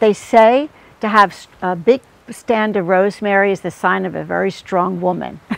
They say to have a big stand of rosemary is the sign of a very strong woman.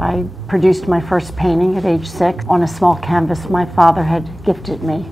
I produced my first painting at age six on a small canvas my father had gifted me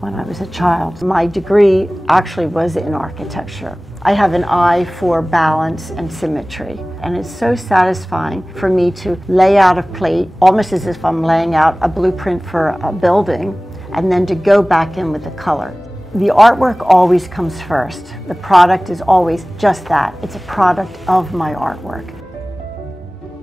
when I was a child. My degree actually was in architecture. I have an eye for balance and symmetry, and it's so satisfying for me to lay out a plate almost as if I'm laying out a blueprint for a building, and then to go back in with the color. The artwork always comes first. The product is always just that. It's a product of my artwork.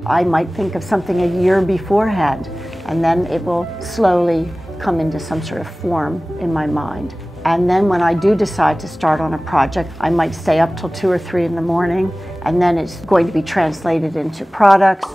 I might think of something a year beforehand, and then it will slowly come into some sort of form in my mind. And then when I do decide to start on a project, I might stay up till two or three in the morning, and then it's going to be translated into products.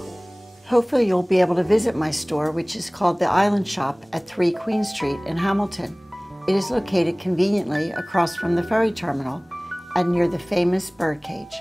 Hopefully you'll be able to visit my store, which is called The Island Shop at 3 Queen Street in Hamilton. It is located conveniently across from the ferry terminal and near the famous birdcage.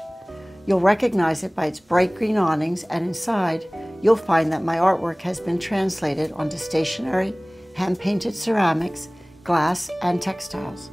You'll recognize it by its bright green awnings and inside you'll find that my artwork has been translated onto stationery, hand-painted ceramics, glass, and textiles.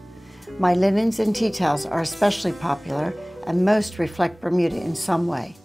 My linens and tea towels are especially popular and most reflect Bermuda in some way.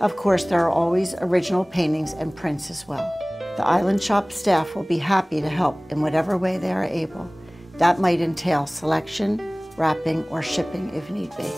Of course, there are always original paintings and prints as well. The Island Shop staff will be happy to help in whatever way they are able. That might entail selection, wrapping, or shipping if need be.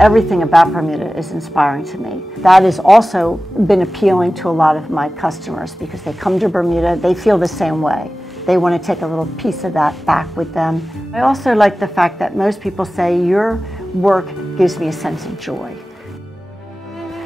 Everything about Bermuda is inspiring to me. That has also been appealing to a lot of my customers because they come to Bermuda, they feel the same way. They want to take a little piece of that back with them. I also like the fact that most people say your work gives me a sense of joy.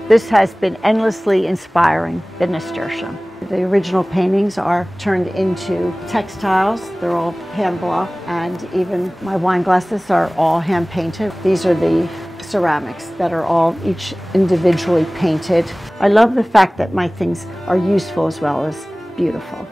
This has been endlessly inspiring, the nasturtium. The original paintings are turned into textiles. They're all hand blocked and even my wine glasses are all hand painted. These are the ceramics that are all each individually painted. I love the fact that my things are useful as well as beautiful.